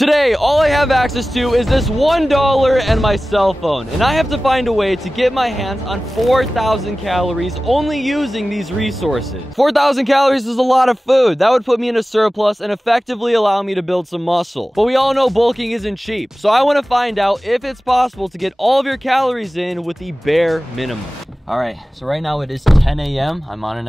Today, all I have access to is this $1 and my cell phone. And I have to find a way to get my hands on 4,000 calories only using these resources. 4,000 calories is a lot of food. That would put me in a surplus and effectively allow me to build some muscle. But we all know bulking isn't cheap. So I want to find out if it's possible to get all of your calories in with the bare minimum. All right, so right now it is 10 a.m. I'm on an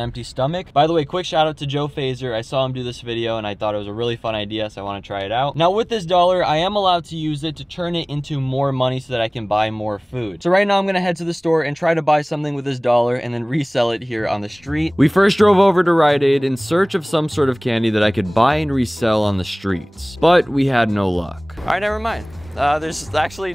empty stomach. By the way, quick shout out to Joe Fazer. I saw him do this video and I thought it was a really fun idea, so I want to try it out. Now with this dollar, I am allowed to use it to turn it into more money so that I can buy more food. So right now I'm gonna head to the store and try to buy something with this dollar and then resell it here on the street. We first drove over to Rite Aid in search of some sort of candy that I could buy and resell on the streets, but we had no luck. All right, never mind. Uh, there's actually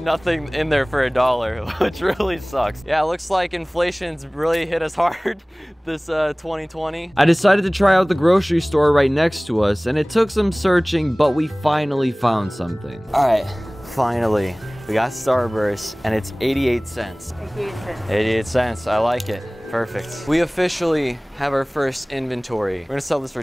nothing in there for a dollar, which really sucks. Yeah, it looks like inflation's really hit us hard this uh, 2020. I decided to try out the grocery store right next to us, and it took some searching, but we finally found something. All right, finally. We got Starburst, and it's 88 cents. 88 cents. 88 cents, I like it. Perfect. We officially have our first inventory. We're gonna sell this for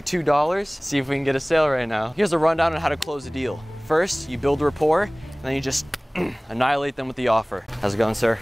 $2, see if we can get a sale right now. Here's a rundown on how to close a deal. First, you build rapport, and then you just annihilate them with the offer. How's it going, sir?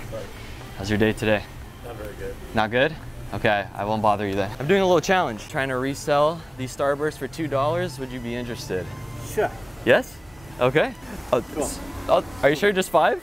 How's your day today? Not very good. Not good? Okay, I won't bother you then. I'm doing a little challenge, trying to resell these Starbursts for $2. Would you be interested? Sure. Yes? Okay. Oh, Cool. oh, are you sure just five?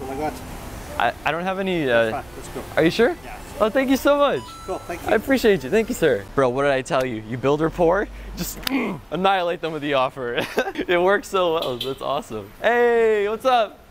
Oh my God. I, I don't have any, uh, Fine, let's go. are you sure? Yeah. Oh, thank you so much. Cool, thank you. I appreciate you. Thank you, sir. Bro, what did I tell you? You build rapport, just annihilate them with the offer. it works so well. That's awesome. Hey, what's up?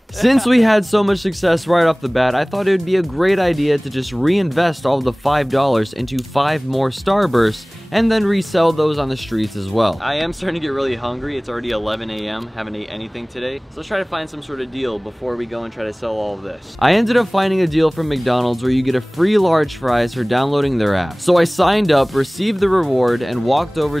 Since we had so much success right off the bat, I thought it would be a great idea to just reinvest all the $5 into five more Starbursts and then resell those on the streets as well. I am starting to get really hungry. It's already 11 a.m. Haven't ate anything today. So let's try to find some sort of deal before we go and try to sell all of this. I ended up finding a deal from McDonald's where you get a free large fries for downloading their app. So I signed up, received the reward, and walked over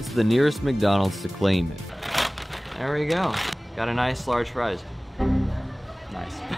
to the nearest McDonald's to claim it. There we go. Got a nice large fries.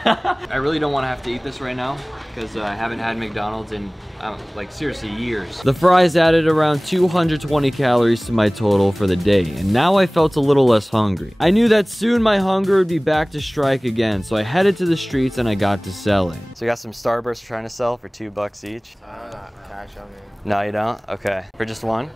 Nice. I really don't want to have to eat this right now because uh, I haven't had McDonald's in uh, like seriously years. The fries added around 220 calories to my total for the day and now I felt a little less hungry. I knew that soon my hunger would be back to strike again so I headed to the streets and I got to selling. So you got some Starburst trying to sell for two bucks each? Uh, cash on me. No you don't? Okay. For just one?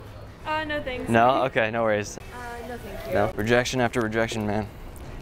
Uh, no thanks. No? Okay, no worries. Uh, no thank you. No. Rejection after rejection, man.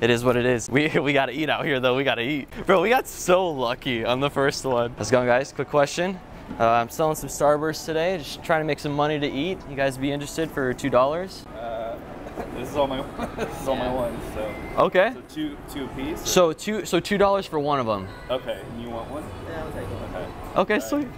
It is what it is. We, we gotta eat out here though, we gotta eat. Bro, we got so lucky on the first one. Let's go guys, quick question. Uh, I'm selling some Starbursts today, just trying to make some money to eat. You guys be interested for $2? Uh, this is all my this is all my ones. So, Okay. so two two apiece. or- So two, so $2 for one of them. okay, and you want one? Yeah, I'll take one. Okay. Okay, sweet.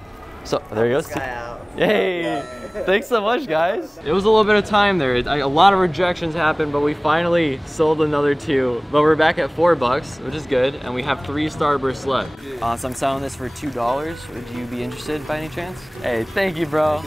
So there he goes. Guy. Yay! Thanks so much, guys. It was a little bit of time there. It- I- A lot of rejections happened, but we finally sold another two. But we're back at four bucks, which is good, and we have three Starbursts left. Uh, so I'm selling this for two dollars. Would you be interested by any chance? Hey, thank you, bro.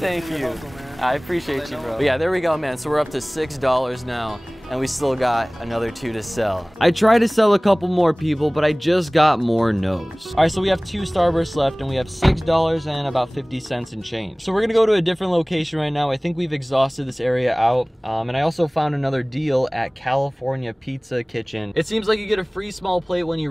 Thank you. I appreciate you, bro. But yeah, there we go, man. So we're up to six dollars now, and we still got another two to sell. I tried to sell a couple more people, but I just got more no's. All right, so we have two Starbursts left, and we have six dollars and about fifty cents in change. So we're gonna go to a different location right now. I think we've exhausted this area out, um, and I also found another deal at California Pizza Kitchen. It seems like you get a free small plate when you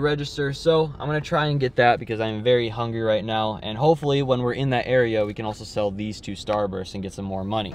register, so I'm gonna try and get that because I'm very hungry right now, and hopefully when we're in that area, we can also sell these two Starbursts and get some more money.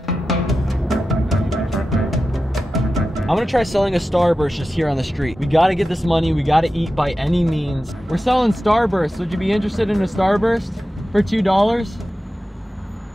I'm gonna try selling a Starburst just here on the street. We gotta get this money, we gotta eat by any means. We're selling Starburst. Would you be interested in a Starburst for $2?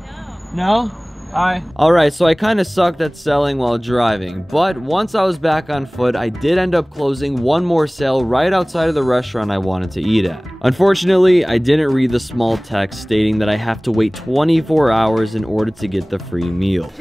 No. No? Hi. All right, so I kind of sucked at selling while driving, but once I was back on foot, I did end up closing one more sale right outside of the restaurant I wanted to eat at. Unfortunately, I didn't read the small text stating that I have to wait 24 hours in order to get the free meal.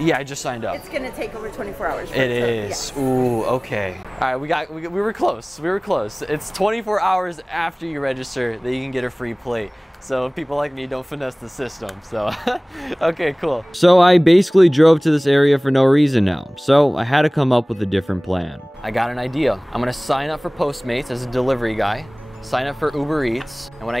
Just sign up. Yeah, I just signed up. It's gonna take over 24 hours. It is. Ooh, okay. All right, we got we, we were close. We were close. It's 24 hours after you register that you can get a free plate. So people like me don't finesse the system. So, okay, cool. So I basically drove to this area for no reason now. So I had to come up with a different plan. I got an idea. I'm gonna sign up for Postmates as a delivery guy, sign up for Uber Eats, and when I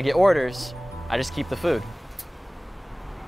get orders, I just keep the food.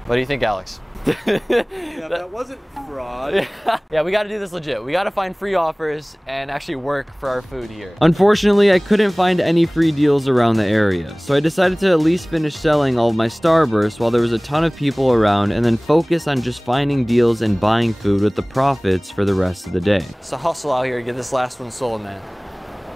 What do you think, Alex? Yeah, that wasn't fraud. yeah, we got to do this legit. We got to find free offers and actually work for our food here. Unfortunately, I couldn't find any free deals around the area, so I decided to at least finish selling all of my Starbursts while there was a ton of people around and then focus on just finding deals and buying food with the profits for the rest of the day. So hustle out here to get this last one sold, man.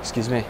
Excuse me.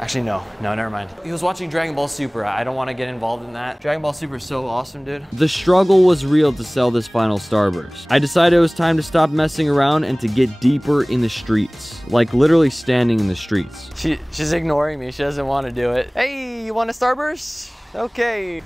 Actually, no. No, never mind. He was watching Dragon Ball Super. I don't want to get involved in that. Dragon Ball Super is so awesome, dude. The struggle was real to sell this final Starburst. I decided it was time to stop messing around and to get deeper in the streets. Like, literally standing in the streets. She, she's ignoring me. She doesn't want to do it. Hey, you want a Starburst? Okay.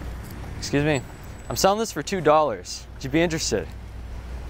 Excuse me. I'm selling this for $2. Would you be interested?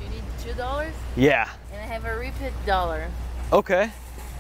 You need two dollars, Yeah. and I have a repeat dollar. Okay.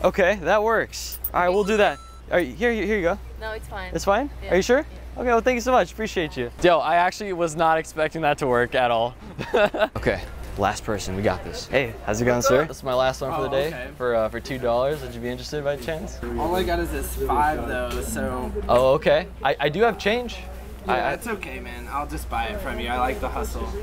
Okay, that works. All right, we'll do that. All right, here, here, here you go. No, it's fine. It's fine? Yeah, Are you sure? yeah. Okay, well, thank you so much. Appreciate you. Yo, I actually was not expecting that to work at all. okay, last person. We got this. Hey, how's it going, sir? This is my last one for the Oh, day okay. for uh, for two dollars. Would you be interested by chance? All I got is this five though, so Oh, okay. I, I do have change. Yeah, it's okay, man. I'll just buy it from you. I like the hustle.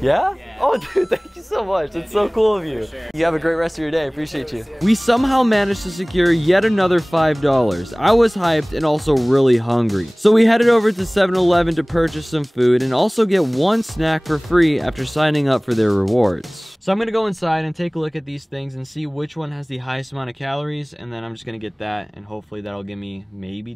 Yeah? Yeah. Oh, dude, thank you so much. It's so cool of you. sure. You have a great rest of your day. Appreciate you. We somehow managed to secure yet another $5. I was hyped and also really hungry. So we headed over to 7-Eleven to purchase some food and also get one snack for free after signing up for their rewards. So I'm gonna go inside and take a look at these things and see which one has the highest amount of calories and then I'm just gonna get that and hopefully that'll give me maybe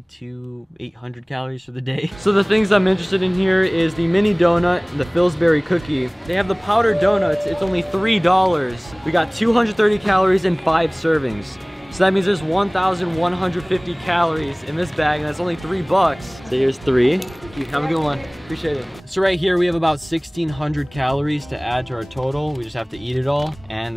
two 800 calories for the day. So the things I'm interested in here is the mini donut and the Pillsbury cookie. They have the powdered donuts, it's only $3. We got 230 calories in five servings. So that means there's 1,150 calories in this bag, and that's only three bucks. So here's three. Have a good one. Appreciate it. So right here, we have about 1,600 calories to add to our total. We just have to eat it all, and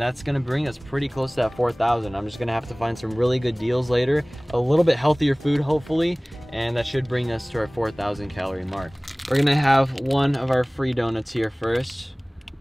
that's gonna bring us pretty close to that 4,000. I'm just gonna have to find some really good deals later, a little bit healthier food, hopefully, and that should bring us to our 4,000 calorie mark. We're gonna have one of our free donuts here first.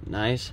Nice.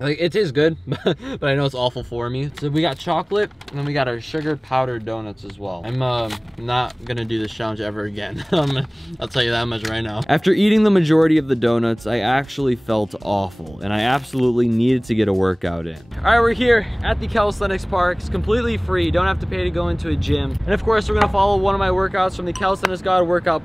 Like it is good, but I know it's awful for me. So we got chocolate, and then we got our sugar powdered donuts as well. I'm um, not gonna do this challenge ever again. Um, I'll tell you that much right now. After eating the majority of the donuts, I actually felt awful, and I absolutely needed to get a workout in. All right, we're here at the Calisthenics Park. It's completely free. Don't have to pay to go into a gym. And of course, we're gonna follow one of my workouts from the Calisthenics God workout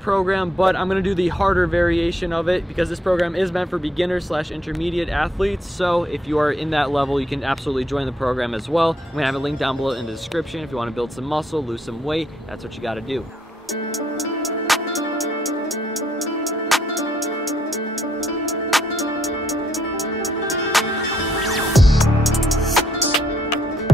program, but I'm gonna do the harder variation of it because this program is meant for beginner slash intermediate athletes. So if you are in that level, you can absolutely join the program as well. I'm gonna have a link down below in the description. If you wanna build some muscle, lose some weight, that's what you gotta do.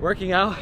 Working out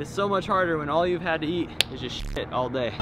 is so much harder when all you've had to eat is just shit all day.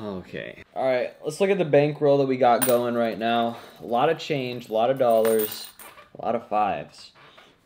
Okay. All right, let's look at the bankroll that we got going right now. A lot of change, a lot of dollars, a lot of fives.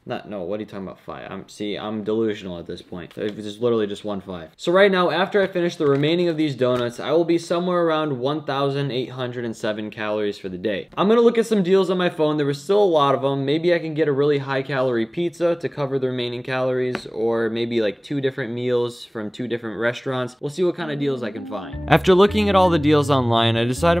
Not, no, what are you talking about five? I'm, see, I'm delusional at this point. There's literally just one five. So right now, after I finish the remaining of these donuts, I will be somewhere around 1,807 calories for the day. I'm gonna look at some deals on my phone. There was still a lot of them. Maybe I can get a really high calorie pizza to cover the remaining calories, or maybe like two different meals from two different restaurants. We'll see what kind of deals I can find. After looking at all the deals online, I decided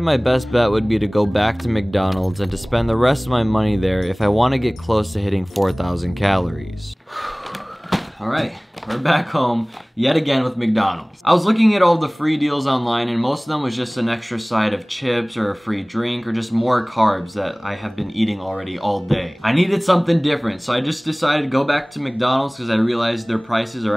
my best bet would be to go back to McDonald's and to spend the rest of my money there if I want to get close to hitting 4,000 calories. All right, we're back home yet again with McDonald's. I was looking at all the free deals online and most of them was just an extra side of chips or a free drink or just more carbs that I have been eating already all day. I needed something different, so I just decided to go back to McDonald's because I realized their prices are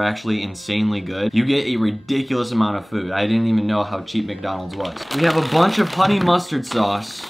actually insanely good. You get a ridiculous amount of food. I didn't even know how cheap McDonald's was. We have a bunch of honey mustard sauce,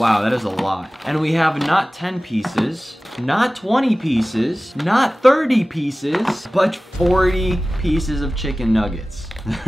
Wow, that is a lot. And we have not 10 pieces, not 20 pieces, not 30 pieces, but 40 pieces of chicken nuggets.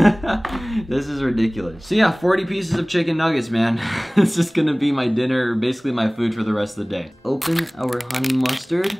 this is ridiculous. So yeah, 40 pieces of chicken nuggets, man. this is gonna be my dinner, basically my food for the rest of the day. Open our honey mustard.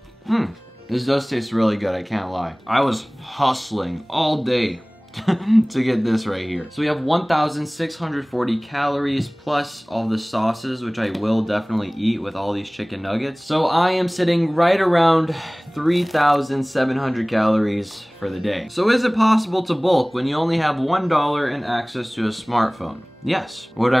Hmm, this does taste really good, I can't lie. I was hustling all day to get this right here. So we have 1,640 calories plus all the sauces, which I will definitely eat with all these chicken nuggets. So I am sitting right around 3,700 calories for the day. So is it possible to bulk when you only have $1 and access to a smartphone? Yes. Would I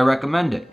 recommend it?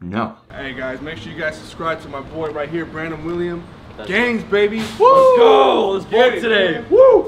No. Hey guys, make sure you guys subscribe to my boy right here, Brandon William. Gangs, baby. Let's go! Let's bulk Get it. today. Woo!